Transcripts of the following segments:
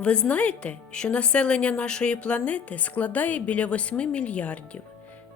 Ви знаєте, що населення нашої планети складає біля 8 мільярдів.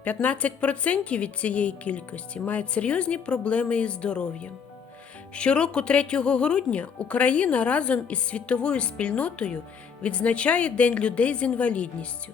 15% від цієї кількості мають серйозні проблеми із здоров'ям. Щороку 3 грудня Україна разом із світовою спільнотою відзначає День людей з інвалідністю.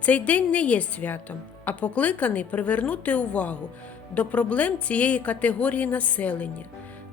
Цей день не є святом, а покликаний привернути увагу до проблем цієї категорії населення,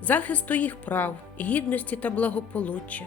захисту їх прав, гідності та благополуччя.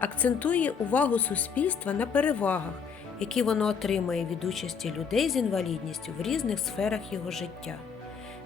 Акцентує увагу суспільства на перевагах, які воно отримує від участі людей з інвалідністю в різних сферах його життя.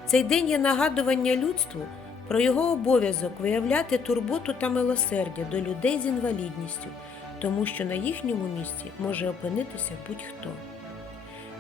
Цей день є нагадування людству про його обов'язок виявляти турботу та милосердя до людей з інвалідністю, тому що на їхньому місці може опинитися будь-хто.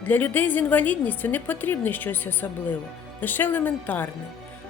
Для людей з інвалідністю не потрібне щось особливе, лише елементарне,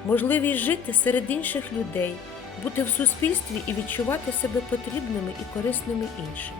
можливість жити серед інших людей, бути в суспільстві і відчувати себе потрібними і корисними іншим,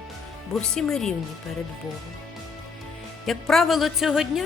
бо всі ми рівні перед Богом. Як правило, цього дня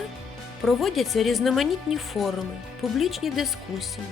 проводяться різноманітні форуми, публічні дискусії,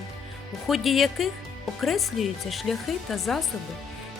у ході яких окреслюються шляхи та засоби,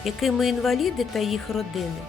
якими інваліди та їх родини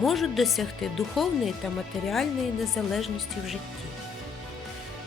можуть досягти духовної та матеріальної незалежності в житті.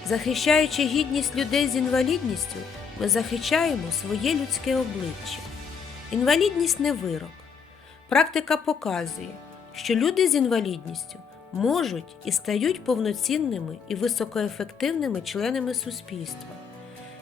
Захищаючи гідність людей з інвалідністю, ми захищаємо своє людське обличчя. Інвалідність не вирок. Практика показує, що люди з інвалідністю можуть і стають повноцінними і високоефективними членами суспільства,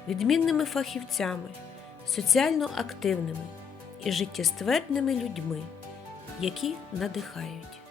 відмінними фахівцями, соціально активними і життєствердними людьми, які надихають.